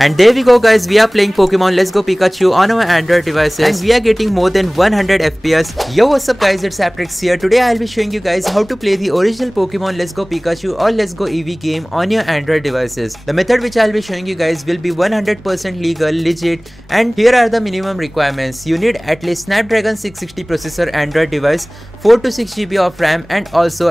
And there we go guys, we are playing Pokemon Let's Go Pikachu on our Android devices and we are getting more than 100 FPS. Yo what's up guys, it's ApTreX here. Today I'll be showing you guys how to play the original Pokemon Let's Go Pikachu or Let's Go Eevee game on your Android devices. The method which I'll be showing you guys will be 100% legal, legit and here are the minimum requirements. You need at least Snapdragon 660 processor Android device, 4 to 6 GB of RAM and also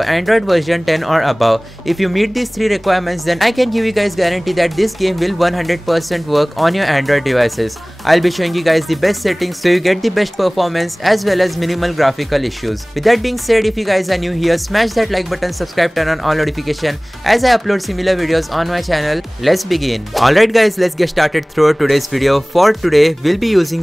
Android version 10 or above. If you meet these three requirements then I can give you guys guarantee that this game will 100% percent work on your Android devices. I'll be showing you guys the best settings so you get the best performance as well as minimal graphical issues. With that being said, if you guys are new here, smash that like button, subscribe, turn on all notification as I upload similar videos on my channel. Let's begin. Alright guys, let's get started through today's video. For today, we'll be using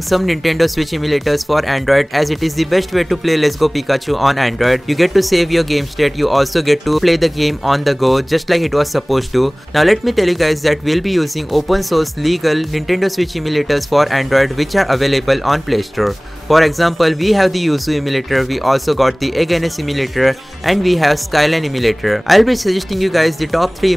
some Nintendo Switch emulators for Android as it is the best way to play Let's Go Pikachu on Android. You get to save your game state, you also get to play the game on the go just like it was supposed to. Now let me tell you guys that we'll be using open source legal Nintendo Switch emulators for Android which are available on Play Store. For example, we have the Yuzu emulator, we also got the EggNS emulator and we have Skyline emulator. I'll be suggesting you guys the top 3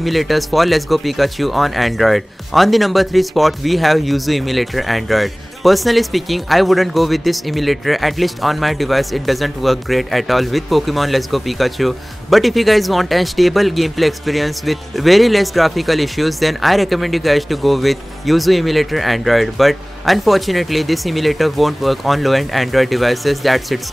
emulators for Let's Go Pikachu on Android. On the number 3 spot, we have Yuzu emulator Android. Personally speaking, I wouldn't go with this emulator, at least on my device it doesn't work great at all with Pokemon Let's Go Pikachu. But if you guys want a stable gameplay experience with very less graphical issues, then I recommend you guys to go with Yuzu emulator Android. But Unfortunately, this emulator won't work on low-end Android devices, that's its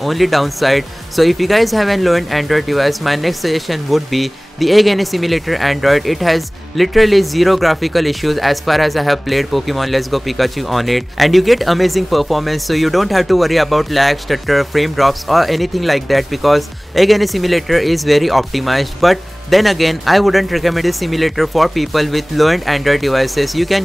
only downside. So if you guys have a low-end Android device, my next suggestion would be the EggNS emulator Android. It has literally zero graphical issues as far as I have played Pokemon Let's Go Pikachu on it. And you get amazing performance so you don't have to worry about lag, stutter, frame drops or anything like that because EggNS simulator is very optimized. But then again, I wouldn't recommend this simulator for people with low-end Android devices. You can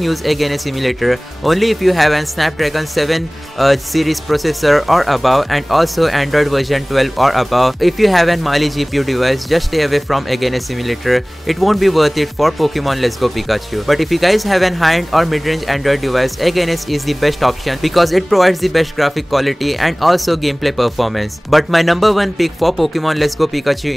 use EggNS emulator only if you have an Snapdragon 7 uh, series processor or above and also Android version 12 or above. If you have an Mali GPU device, just stay away from EggNS emulator. It won't be worth it for Pokemon Let's Go Pikachu. But if you guys have an high-end or mid-range Android device, EggNS is the best option because it provides the best graphic quality and also gameplay performance. But my number one pick for Pokemon Let's Go Pikachu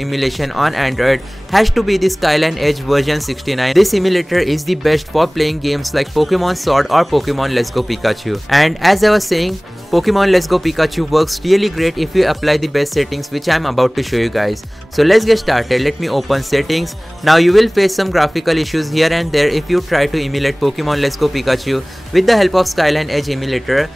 emulation on Android has to be the Skyline Edge version 69. This emulator is the best for playing games like Pokemon Sword or Pokemon Let's Go Pikachu. And as I was saying, Pokemon Let's Go Pikachu works really great if you apply the best settings which I'm about to show you guys. So let's get started. Let me open settings. Now you will face some graphical issues here and there if you try to emulate Pokemon Let's Go Pikachu with the help of Skyline Edge emulator.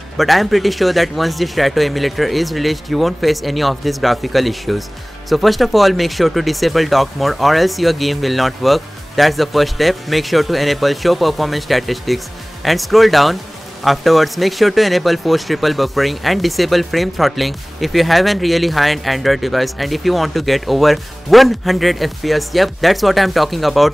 But I am pretty sure that once the Strato emulator is released, you won't face any of these graphical issues. So first of all make sure to disable dock mode or else your game will not work. That's the first step. Make sure to enable show performance statistics and scroll down. Afterwards make sure to enable force triple buffering and disable frame throttling if you have a really high-end Android device and if you want to get over 100 FPS. Yep, that's what I'm talking about.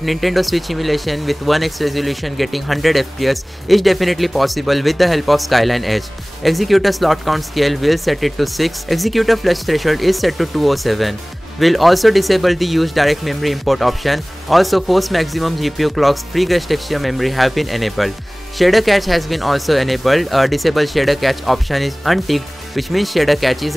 Nintendo Switch emulation with 1x resolution getting 100 FPS is definitely possible with the help of Skyline Edge. Executor slot count scale will set it to 6. Executor flush threshold is set to 207. We'll also disable the use direct memory import option. Also force maximum GPU clocks free texture memory have been enabled. Shader cache has been also enabled. A disable shader cache option is unticked which means shader cache is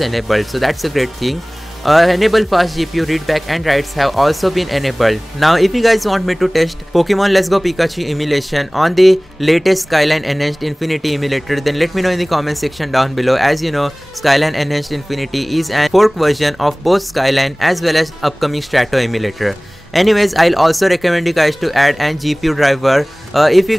enabled so that's a great thing. Uh, enable fast GPU readback and writes have also been enabled. Now if you guys want me to test Pokemon Let's Go Pikachu emulation on the latest Skyline Enhanced Infinity emulator then let me know in the comment section down below. As you know Skyline Enhanced Infinity is an fork version of both Skyline as well as upcoming Strato emulator. Anyways, I'll also recommend you guys to add an GPU driver. Uh, if you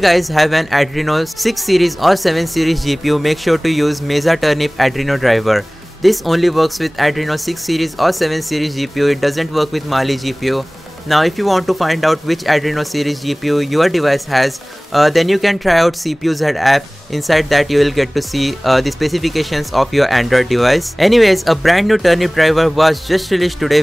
guys have an Adreno 6 series or 7 series GPU, make sure to use Mesa Turnip Adreno driver. This only works with Adreno 6 series or 7 series GPU, it doesn't work with Mali GPU. Now if you want to find out which Adreno series GPU your device has, uh, then you can try out CPU-Z app. Inside that you will get to see uh, the specifications of your Android device. Anyways, a brand new Turnip driver was just released today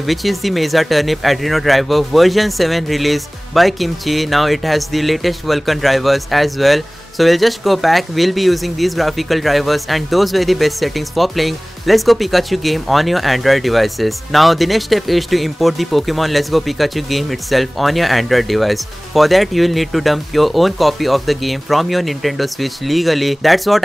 which is the Mesa Turnip Adreno driver version 7 release by Kimchi. Now it has the latest Vulkan drivers as well. So we'll just go back, we'll be using these graphical drivers and those were the best settings for playing Let's Go Pikachu game on your Android devices. Now the next step is to import the Pokemon Let's Go Pikachu game itself on your Android device. For that you will need to dump your own copy of the game from your Nintendo Switch legally. That's what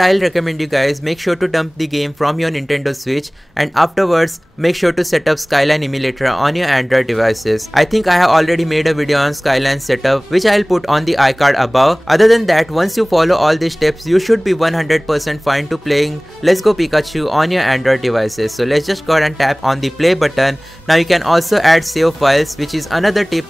I'll recommend you guys. Make sure to dump the game from your Nintendo Switch and afterwards make sure to set up Skyline emulator on your Android devices. I think I have already made a video on Skyline setup which I'll put on the iCard above. Other than that once you follow all these steps you should be 100% fine to playing Let's Go Pikachu on your Android devices. So let's just go ahead and tap on the play button. Now you can also add save files which is another tip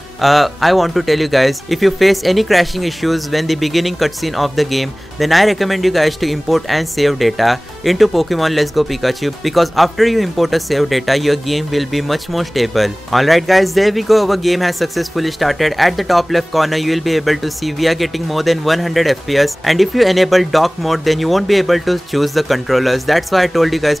uh, I want to tell you guys if you face any crashing issues when the beginning cutscene of the game then I recommend you guys to import and save data into Pokemon Let's Go Pikachu because after you import a save data your game will be much more stable. Alright guys there we go. Our game has successfully started. At the top left corner you will be able to see we are getting more than 100 FPS and if you enable dock mode then you won't be able to choose the controllers. That's why I told you guys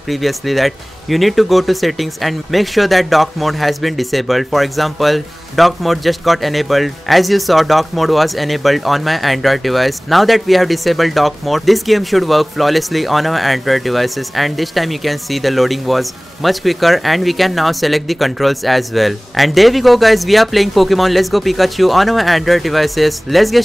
previously that you need to go to settings and make sure that dock mode has been disabled. For example dock mode just got enabled. As you saw dock mode was enabled on my android device. Now that we have disabled dock mode this game should work flawlessly on our android devices and this time you can see the loading was much quicker and we can now select the controls as well. And there we go guys. We are playing pokemon. Let's go pikachu on our android devices. Let's get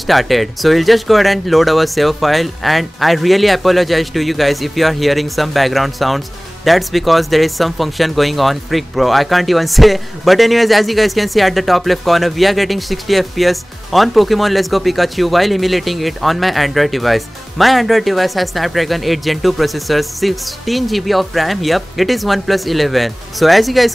started. So we'll just go ahead and load our save file and i really apologize to you guys if you are hearing some background sounds that's because there is some function going on. Freak bro. I can't even say. But anyways as you guys can see at the top left corner we are getting 60 fps on pokemon let's go pikachu while emulating it on my android device. My android device has snapdragon 8 gen 2 processors 16 gb of ram. Yep it is oneplus 11 so as you guys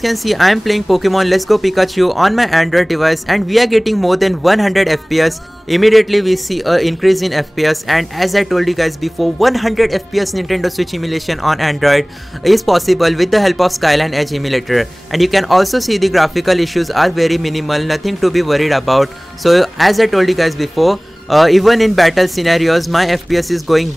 can see i am playing pokemon let's go pikachu on my android device and we are getting more than 100 fps immediately we see a increase in fps and as i told you guys before 100 fps nintendo switch emulation on android is possible with the help of skyline edge emulator. And you can also see the graphical issues are very minimal nothing to be worried about. So as i told you guys before uh, even in battle scenarios my fps is going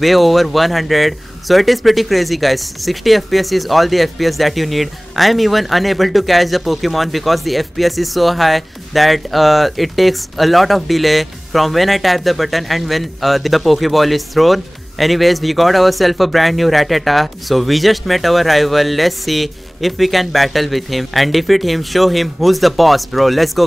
way over 100 so it is pretty crazy guys. 60 fps is all the fps that you need. I am even unable to catch the pokemon because the fps is so high that uh, it takes a lot of delay from when i tap the button and when uh, the pokeball is thrown anyways we got ourselves a brand new Rattata so we just met our rival let's see if we can battle with him and defeat him show him who's the boss bro let's go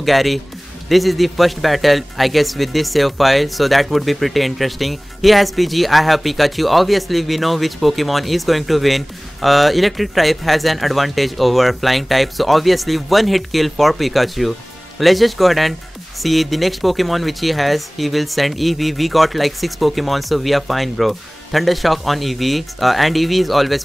Gary this is the first battle I guess with this save file so that would be pretty interesting. He has Pidgey, I have Pikachu. Obviously we know which Pokemon is going to win. Uh, electric type has an advantage over flying type so obviously one hit kill for Pikachu. Let's just go ahead and see the next Pokemon which he has. He will send Eevee. We got like 6 Pokemon so we are fine bro. Thunder Shock on Eevee uh, and Eevee is always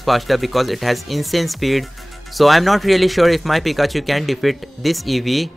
faster because it has insane speed. So I'm not really sure if my Pikachu can defeat this Eevee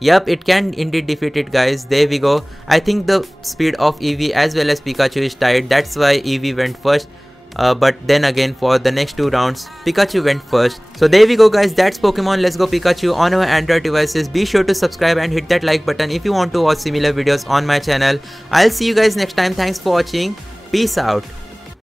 Yep, it can indeed defeat it guys. There we go. I think the speed of Eevee as well as Pikachu is tied. That's why Eevee went first. Uh, but then again for the next two rounds Pikachu went first. So there we go guys. That's Pokemon. Let's Go Pikachu. On our Android devices be sure to subscribe and hit that like button if you want to watch similar videos on my channel. I'll see you guys next time. Thanks for watching. Peace out